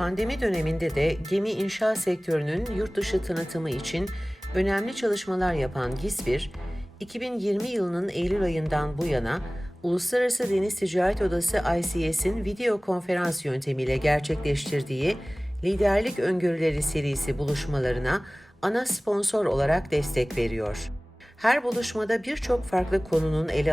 Pandemi döneminde de gemi inşa sektörünün yurt dışı tanıtımı için önemli çalışmalar yapan GİSBİR, 2020 yılının Eylül ayından bu yana Uluslararası Deniz Ticaret Odası ICS'in video konferans yöntemiyle gerçekleştirdiği Liderlik Öngörüleri serisi buluşmalarına ana sponsor olarak destek veriyor. Her buluşmada birçok farklı konunun ele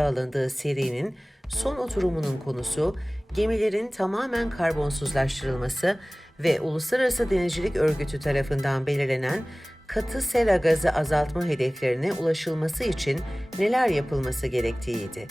alındığı serinin son oturumunun konusu gemilerin tamamen karbonsuzlaştırılması ve Uluslararası Denizcilik Örgütü tarafından belirlenen katı sera gazı azaltma hedeflerine ulaşılması için neler yapılması gerektiğiydi.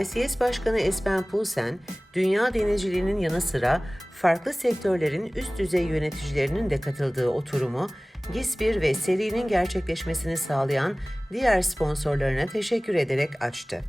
ICS Başkanı Esben Poulsen, dünya denizciliğinin yanı sıra farklı sektörlerin üst düzey yöneticilerinin de katıldığı oturumu, GİSBİR ve serinin gerçekleşmesini sağlayan diğer sponsorlarına teşekkür ederek açtı.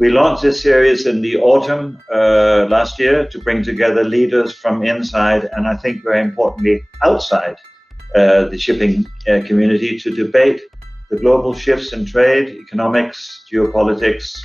We launched this series in the autumn uh, last year to bring together leaders from inside and I think very importantly outside uh, the shipping uh, community to debate the global shifts in trade, economics, geopolitics,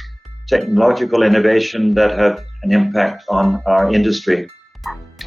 technological innovation that have an impact on our industry.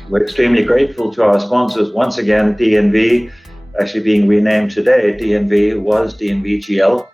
We're extremely grateful to our sponsors. Once again, DNV, actually being renamed today, DNV was DNV GL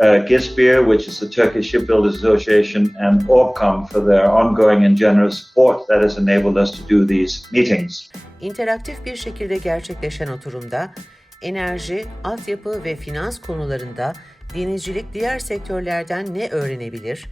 uh, GISBIR, which is the Turkish Shipbuilders Association, and Orbcom for their ongoing and generous support that has enabled us to do these meetings. İnteraktif bir şekilde gerçekleşen oturumda enerji, altyapı ve finans konularında denizcilik diğer sektörlerden ne öğrenebilir?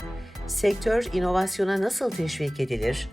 Sektör inovasyona nasıl teşvik edilir?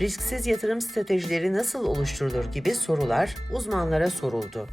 Risksiz yatırım stratejileri nasıl oluşturulur gibi sorular uzmanlara soruldu.